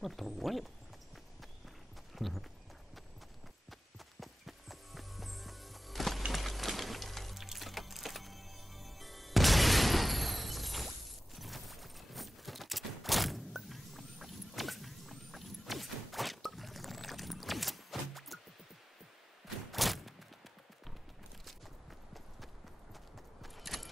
What the what?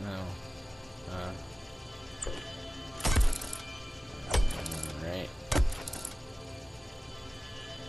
No.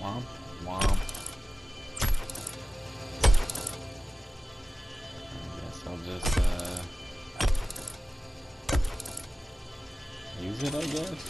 Womp, womp. I guess I'll just, uh... Use it, I guess?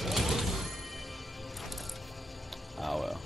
Oh well.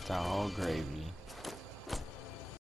It's all gravy.